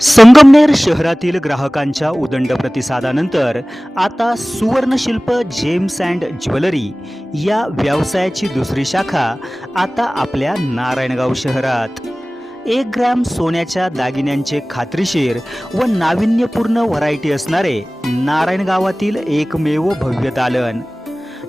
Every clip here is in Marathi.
संगमनेर शहरातील ग्राहकांच्या उदंड प्रतिसादानंतर आता सुवर्णशिल्प जेम्स अँड ज्वेलरी या व्यवसायाची दुसरी शाखा आता आपल्या नारायणगाव शहरात. एक ग्रॅम सोन्याच्या दागिन्यांचे खात्रीशीर व नाविन्यपूर्ण व्हरायटी असणारे नारायणगावातील एकमेव भव्य दालन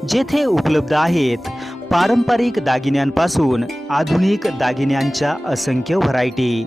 जेथे उपलब्ध आहेत पारंपरिक दागिन्यांपासून आधुनिक दागिन्यांच्या असंख्य व्हरायटी.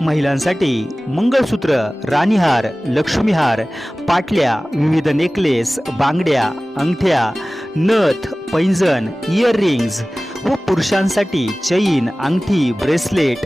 महिलांसाठी मंगळसूत्र राणीहार लक्ष्मीहार पाटल्या विविध नेकलेस बांगड्या अंगठ्या नथ पैंजण इयररिंग्ज व पुरुषांसाठी चैन अंगठी ब्रेसलेट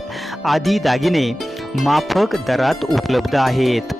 आदी दागिने माफक दरात उपलब्ध आहेत.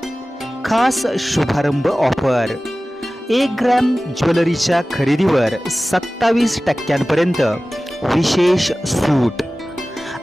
खास शुभारंभ ऑफर. एक ग्रॅम ज्वेलरीच्या खरेदीवर सत्तावीस टक्क्यांपर्यंत विशेष सूट.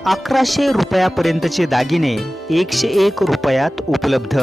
अकराशे रुपयापर्यंतचे दागिने एकशे एक रुपयात उपलब्ध.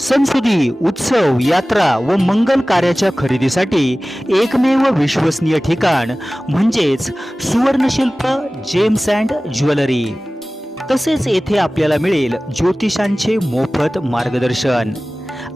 सणसुदी उत्सव यात्रा व मंगल कार्याच्या खरेदीसाठी एकमेव विश्वसनीय ठिकाण म्हणजेच सुवर्णशिल्प जेम्स अँड ज्वेलरी. तसेच येथे आपल्याला मिळेल ज्योतिषांचे मोफत मार्गदर्शन.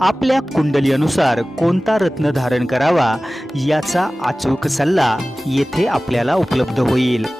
आपल्या कुंडलीनुसार कोणता रत्न धारण करावा याचा अचूक सल्ला येथे आपल्याला उपलब्ध होईल.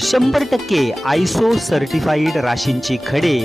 शंभर टक्के आयसो सर्टिफाईड राशींची खडे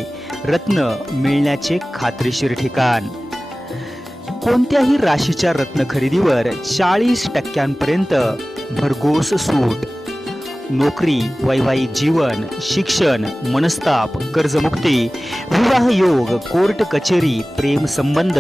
रत्न मिळण्याचे खात्रीशीर ठिकाण. कोणत्याही राशीच्या रत्न खरेदीवर चाळीस टक्क्यांपर्यंत भरघोस सूट. नोकरी वैवाहिक जीवन शिक्षण मनस्ताप कर्जमुक्ती विवाह योग कोर्ट कचेरी प्रेम संबंध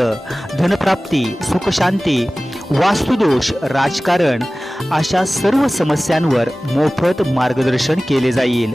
धनप्राप्ती सुखशांती वास्तुदोष राजकारण अशा सर्व समस्यांवर मोफत मार्गदर्शन केले जाईल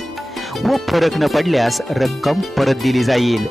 व फरक न पडल्यास रक्कम परत दिली जाईल.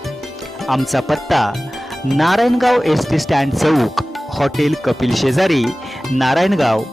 आमचा पत्ता नारायणगाव एस टी स्टँड चौक हॉटेल कपिल शेजारी नारायणगाव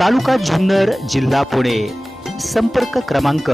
तालुका जुन्नर जिल्हा पुणे. संपर्क क्रमांक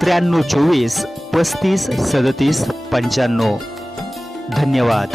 त्र्याण्णव चोवीस पस्तीस सदतीस पंच्याण्णव. धन्यवाद.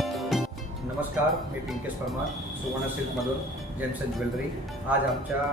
नमस्कार मी पिंकेश परमार. सुवर्ण सिल्कमधून जेम्स अँड ज्वेलरी आज आमच्या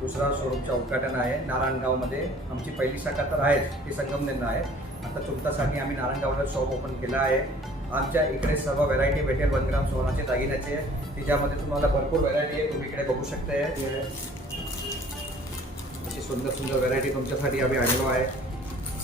दुसरा शोरूमचं उद्घाटन आहे. नारायणगावमध्ये आमची पहिली शाखा तर आहेच ती संगमनेरनं आहे. आता तुमच्यासाठी आम्ही नारायणगावला शॉप ओपन केला आहे. आमच्या इकडे सर्व व्हरायटी भेटेल वन ग्राम सोनाचे दागिन्याचे. तिच्यामध्ये तुम्हाला भरपूर व्हरायटी आहे. तुम्ही इकडे बघू शकताय. अशी सुंदर सुंदर व्हरायटी तुमच्यासाठी आम्ही आणलो आहे.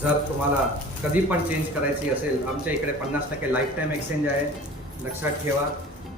जर तुम्हाला कधी पण चेंज करायची असेल आमच्या इकडे पन्नास टक्के लाईफ टाईम एक्सचेंज आहे. लक्षात ठेवा.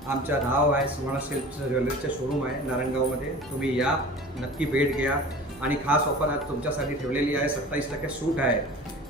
आमच्या नाव आहे सुवर्ण सिल्क ज्वेलरीचं शोरूम आहे नारायणगावमध्ये. तुम्ही या नक्की भेट घ्या. आणि खास ऑफर आज तुमच्यासाठी ठेवलेली आहे सत्तावीस टक्के सूट आहे.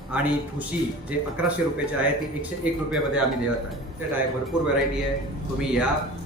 आणि ठुशी जे अकराशे रुपयाचे आहे ती एकशे एक रुपयामध्ये आम्ही देत आहे. ते आहे भरपूर व्हरायटी आहे. तुम्ही या.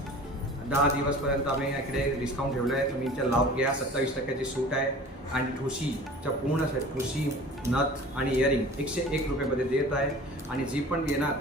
दहा दिवसपर्यंत आम्ही इकडे डिस्काउंट ठेवलं आहे. तुम्ही इथे लाभ घ्या. सत्तावीस टक्क्याची सूट आहे. आणि ठुशीच्या पूर्ण ठुशी नथ आणि इयरिंग एकशे एक रुपयामध्ये देत आहे. आणि जी पण येणार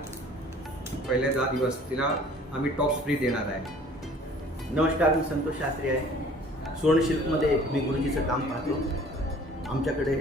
पहिले दहा दिवस तिला आम्ही टॉप फ्री देणार आहे. नमस्कार मी संतोष शास्त्री आहे. सुवर्णशिल्पमध्ये मी गुरुजीचं काम पाहतो. आमच्याकडे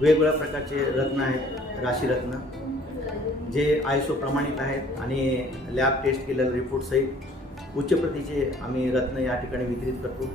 वेगवेगळ्या प्रकारचे रत्न आहेत राशीरत्न जे आयसो प्रमाणित आहेत आणि लॅब टेस्ट केलेलं रिपोर्टसहित उच्च प्रतीचे आम्ही रत्न या ठिकाणी वितरित करतो.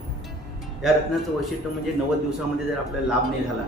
या रत्नाचं वैशिष्ट्य म्हणजे नव्वद दिवसामध्ये जर आपल्याला लाभ नाही झाला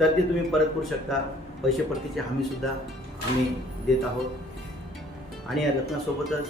तर ते तुम्ही परत करू शकता. पैसे परतीची हमीसुद्धा आम्ही देत आहोत. आणि या रत्नासोबतच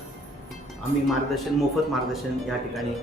आम्ही मार्गदर्शन मोफत मार्गदर्शन या ठिकाणी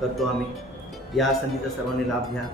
करतो आम्ही. या संधीचा सर्वांनी लाभ घ्या.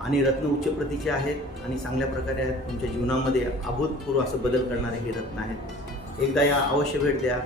आणि रत्न उच्च प्रतीचे आहेत आणि चांगल्या प्रकारे आहेत. तुमच्या जीवनामध्ये अभूतपूर्व असं बदल करणारे हे रत्न आहेत. एकदा या अवश्य भेट द्या.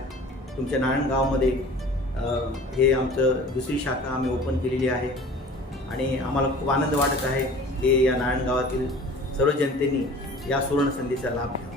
तुमच्या नारायणगावमध्ये हे आमचं दुसरी शाखा आम्ही ओपन केलेली आहे. आणि आम्हाला खूप आनंद वाटत आहे की या नारायणगावातील सर्व जनतेने या सुवर्णसंधीचा लाभ घ्यावा.